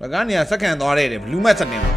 ဘကနေကစက္ကန့်သွားတဲ့တယ်ဘလူးမတ်စတင်ပါ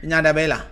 ပညာတတ်ပဲလား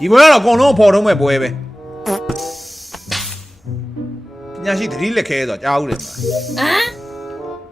ဒီဘွဲကတော့အကုန်လုံးပေါ်တော့မဲ့ပွဲပဲပညာရှိသတိလက်ခဲဆိုတော့ကြားဦးတယ်မလားဟမ်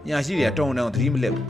ပညာရှိတွေကတုံတုံသတိမလက်ဘူး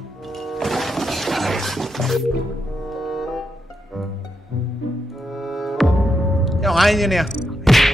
ရောက်ဟိုင်းအင်ဂျင်နီ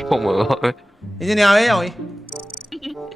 ယာဟုတ်မှာပါအင်ဂျင်နီယာပဲရောက်ရင်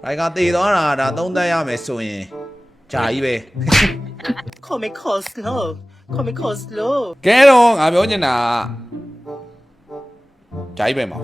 ဘိုင်ကတေသွားတာဒါသုံးသက်ရမယ်ဆိုရင်ဂျာကြီးပဲ Come slow. Come slow. ကဲတော့ငါပြောချင်တာဂျာကြီးပဲမှာ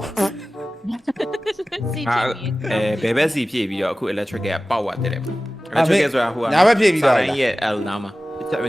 စီအာချင်ပြီအဲဘယ်ဘက်စီဖြည့်ပြီးတော့အခု electric ကပေါက်သွားတယ်ပေါ့အာဘယ် electric ဆိုတာဟိုကညာဘက်ဖြည့်ပြီးသွားတယ်စာတိုင်းရဲ့ L နားမှာ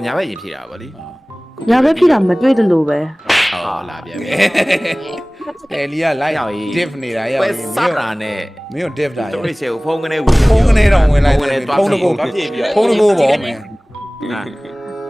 ညာဘက်ရင်ဖြည့်တာပါလေညာဘက်ဖြစ်တာမတွေ့တယ်လို့ပဲဟောလာပြန်ပြီ တယ်လီကလိုက်ရောက်ရေး div နေတာရောက်ပဲရင်စတာနဲ့မင်းတို့ div တာတို့ရောရချေကိုဖုန်းကနေဝင်ဖုန်းကနေတော့ဝင်လိုက်တယ်ဖုဖုန်းတကူသွားဖြည့်ပြီးတော့ဖုန်းတကူပေါ့မယ်အာ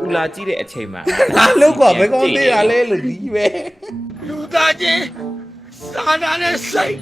ဦးလာကြည့်တဲ့အချိန်မှာဟာလုတ်ကွာဘယ်ကောင်းသေးတာလဲလို့ဒီပဲလူသားချင်းစာနာနဲ့စိတ်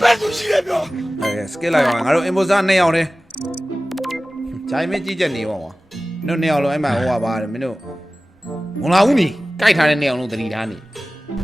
ဘယ်သူရှိလဲပြောအဲ skill လိုက်ပါငါတို့ imposter နှစ်ယောက်တည်းဂျိုင်းမကြီးချက်နေပါကွာမင်းတို့နှစ်ယောက်လုံးအဲ့မှာဟိုပါပါတယ်မင်းတို့မလာဘူးမီကြိုက်ထားတဲ့နှစ်ယောက်လုံးသတိထားနေ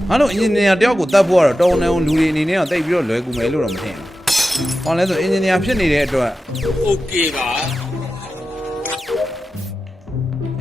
ငါတို့ engineer တယောက်ကိုတတ်ဖို့ကတော့တော်နေအောင်လူတွေအနေနဲ့တော့တိတ်ပြီးတော့လွယ်ကူမယ်လို့တော့မထင်ဘူး။ဟောလဲဆို engineer ဖြစ်နေတဲ့အတွက် โอเคပါ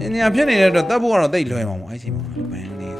engineer ဖြစ်နေတဲ့အတွက်တတ်ဖို့ကတော့တိတ်လွယ်မှာမဟုတ်အဲ့ချိန်မှာဘန်နေ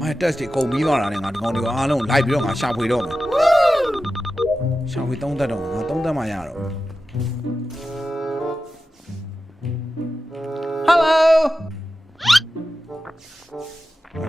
မိုင် test တွေကုန်ပြီးသွားတာနဲ့ငါဒီကောင်တွေကအားလုံးလိုက်ပြီးတော့ငါရှာဖွေတော့မယ်ရှာဖွေသုံးသက်တော့ငါသုံးသက်မှရတော့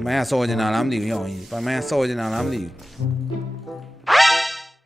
ပမန်ကစော်ကျင်တာလားမသိဘူးရောက်ရင်ပမန်ကစော်ကျင်တာလားမသိဘူး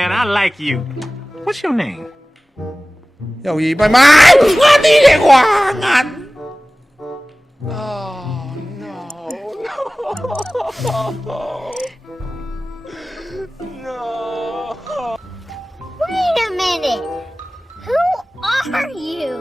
And I like you. What's your name? ရောက်ရင်ပမန်ငါသိတယ်ကွာငါ Wait a minute. Who are you?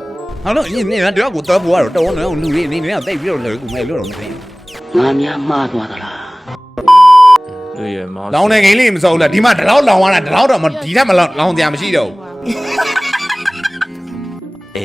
ဟောလို့ညနေကတော့ကိုတော့ဘောကတော့တော်တော်လူတွေအနေနဲ့တိတ်ပြီးတော့လွ ယ်ကူမယ်လို့တော့မသိဘူးသူရမောင်လောင်းတဲ့ဂိမ်းလေးမစောဘူးလားဒီမှာဒီလောက်လောင်းသွားတာဒီလောက်တော့မဒီထက်မလောင်းလောင်းကြမရှိတော့ဘူး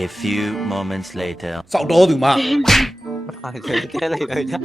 A few moments later. စောက်တော်သူမတဲလိုက်တော့ကြာ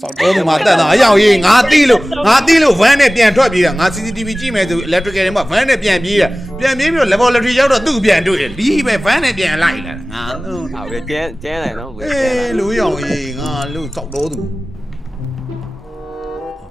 စောက်တော်သူမတက်တာအရောက်ရေးငါတီးလို့ငါတီးလို့ van နဲ့ပြန်ထွက်ပြေးတာငါ CCTV ကြည့်မယ်ဆို electrical တွေမှာ van နဲ့ပြန်ပြေးတာပြန်ပြေးပြီးတော့ laboratory ရောက်တော့သူ့ကိုပြန်တွေ့တယ်လီးပဲ van နဲ့ပြန်လိုက်လာ ငါသူ့ဟာပဲကျဲကျဲလိုက်နော်ဝေးအေကျဲလိုးက်လူရောက်ရေးငါလူစောက်တော်သူ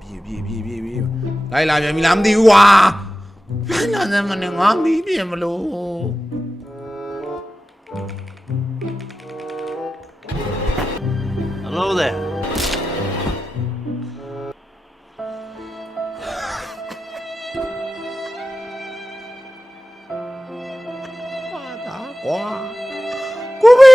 ပြေးပြေးပြေးပြေးပြေးလိုက်လာပြန်ပြီလားမသိဘူးကွာလိုက်လာတယ်မနဲ့ငါမီးပြင်မလို့ Hello there.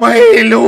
မေးလူ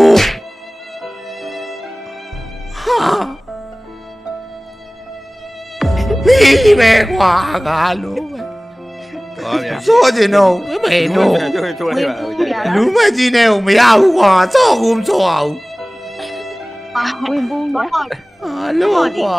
ဟာပြီးပဲကွာငါလူပဲဟောဗျာစောကျင်တော့မေးလူချိုးချိုးလိုက်ပါဦးကြာလူမကြီးနဲ့ကိုမရဘူးကွာစောကူမစောအောင်ဝင်ဘူးရဟာလို့ကွာ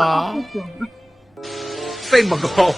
စိတ်မကောင်း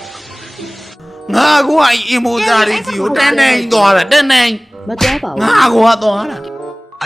ငါကွာအင်မိုဇာရီစီကိုတန်းတန်းသွားတာတန်းတန်းမသွားပါဘူးငါကွာသွားတာ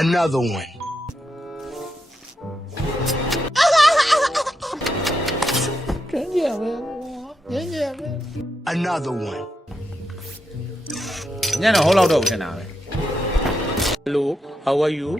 another one ကျင်းကြပဲကွာကျင်းကြပဲ another one ညနေဟုတ်လောက်တော့ထင်တာပဲ hello how are you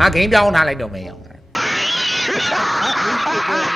အာဂိမ်းပြောင်းထားလိုက်တော့မင်းအောင်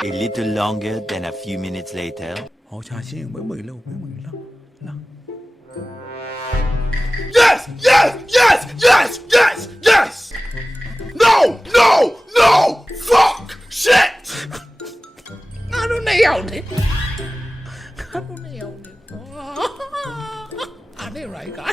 A little longer than a few minutes later. ဟောချာရှင်းမွေးမွေးလုံးမွေးမွေးလုံးလာ yes yes yes yes yes yes no no no fuck shit ငါတို့နှစ်ယောက်နေငါတို့နှစ်ယောက်နေအာနေရိုက်ကာ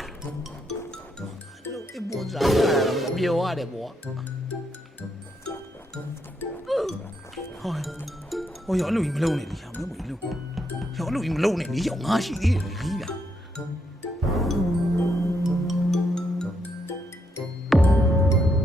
လို့အပေါ်စားရတာမပြောရတယ်ဘောဟောဟိုရောလူ ရောလူကြီးမလုံးနဲ့ဒီရောငါရှိသေးတယ်လီးလာ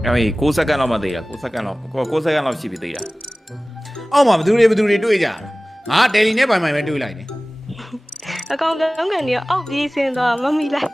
အဲ့မေ6စက္ကန့်လောက်မှသေးတာ6စက္ကန့်လောက်6စက္ကန့်လောက်ရှိပြီသေးတာအောက်မှာဘယ်သူတွေဘယ်သူတွေတွေ့ကြတာငါတယ်လီနဲ့ပိုင်ပိုင်ပဲတွေ့လိုက်နေအကောင်ပြောင်းကန်နေအောက်ပြေးစင်းသွားမမီလိုက်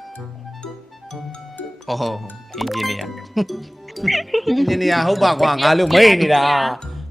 ဟောအင်ဂျင်နီယာအင်ဂျင်နီယာဟုတ်ပါကွာငါလို့မေ့နေတာ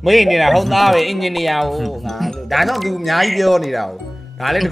မေ့နေတာဟုတ်သားပဲအင်ဂျင်နီယာကိုငါလို့ဒါကြောင့်သူအများကြီးပြောနေတာကို ဒါလည်း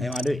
အဲ့မှာတွေ့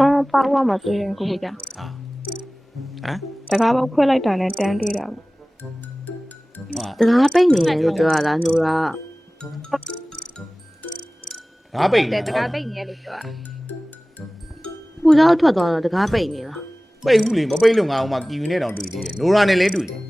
အော်ပါဝါမှာတွေ့ရင်ကိုကိုကြဟာတကားပေါက်ခွဲလိုက်တာနဲ့တန်းတွေ့တာပေါ့ဟာတကားပိတ်နေတယ်လို့ပြောတာနိုရာငါပိတ်တဲ့တကားပိတ်နေရလို့ပြောတာပူဇောက်ထွက်သွားတော့တကားပိတ်နေလားပိတ်ဘူးလေမပိတ်လို့ငါအောင်မကီယူနဲ့တောင်တွေ့သေးတယ်နိုရာနဲ့လည်းတွေ့တယ်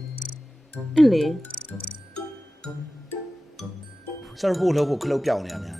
အင်းလေဆာဖို့လို့ဖို့ခလုတ်ပြောင်းနေတာများ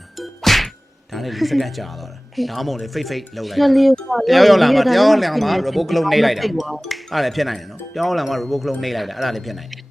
လားဒါနဲ့၄စက္ကန့်ကြာသွားတာဒါမှမဟုတ်လေဖိတ်ဖိတ်လောက်လိုက်ချက်လေးကတယောက်ရောက်လာမှာတယောက်ရောက်လာမှာ robot clone နှိပ်လိုက်တာအဲ့ဒါလည်းဖြစ်နိုင်တယ်နော်တယောက်ရောက်လာမှာ robot clone နှိပ်လိုက်တာအဲ့ဒါလည်းဖြစ်နိုင်တယ်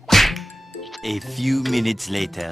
A few minutes later.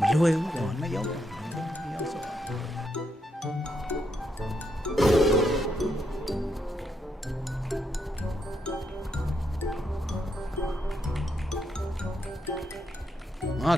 မလွယ်ဘူး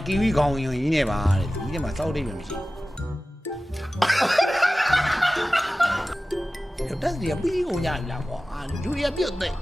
ကီဝီခေါင်းယွန်ကြီးနေပါတဲ့ဒီထဲမှာစောက်တိတ်ပဲမရှိဘူးတော့တက်စီကပြီးကုန်ကြပြီလားကွာအာလူတွေကပြုတ်တဲ့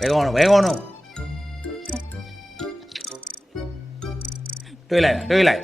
ဘယ်ကောင်းတော့ဘယ်ကောင်းတော့တွေးလိုက်တာတွေးလိုက်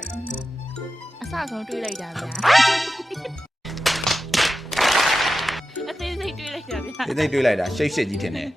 အစဆုံးတွေးလိုက်တာဗျာအသေးစိတ်တွေးလိုက်တာဗျာဒီသိတွေးလိုက်တာရှိတ်ရှစ်ကြီးထင်တယ်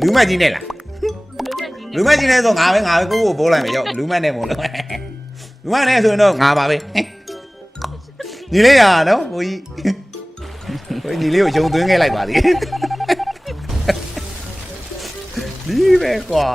လူမကြီးနဲ့လားလူမကြီးနဲ့လူမကြီးနဲ့ဆိုငါပဲငါပဲကိုကိုပိုးလိုက်မယ်ရောက်လူမနဲ့မို့လို့လူမနဲ့ဆိုရင်တော့ငါပါပဲညီလေးရနော်ကိုကြီးကိုညီလေးကိုယုံသွင်းခဲ့လိုက်ပါသေး ဒီပဲကွာ